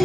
如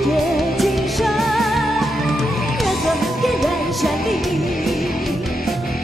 夜金山，月光点燃山林，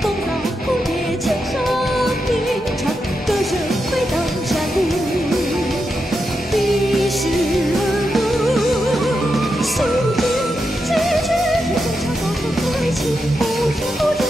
风骚蝴蝶轻声吟唱，歌声回荡山谷，彼时而歌，细节句句是真唱高歌归期，不知不觉，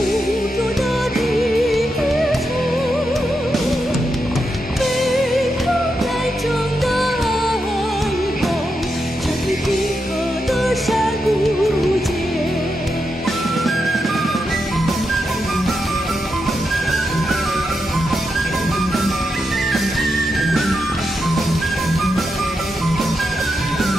无助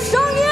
声音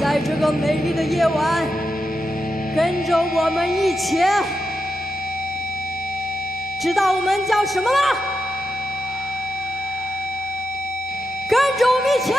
在这个美丽的夜晚，跟着我们一起。知道我们叫什么了？跟着我们一起，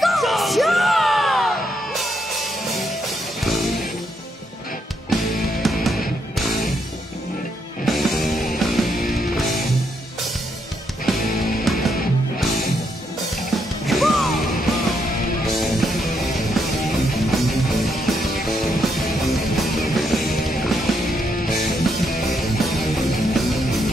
走起。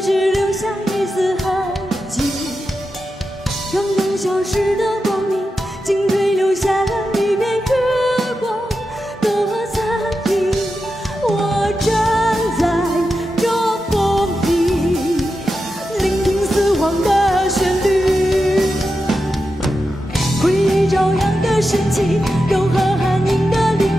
只留下一丝痕迹让梦消失的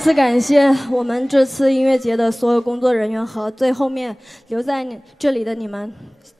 再次感谢我们这次音乐节的所有工作人员和最后面留在你这里的你们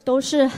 都是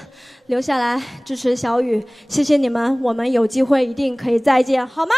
留下来支持小雨谢谢你们我们有机会一定可以再见好吗？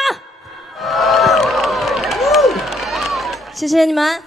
谢谢你们。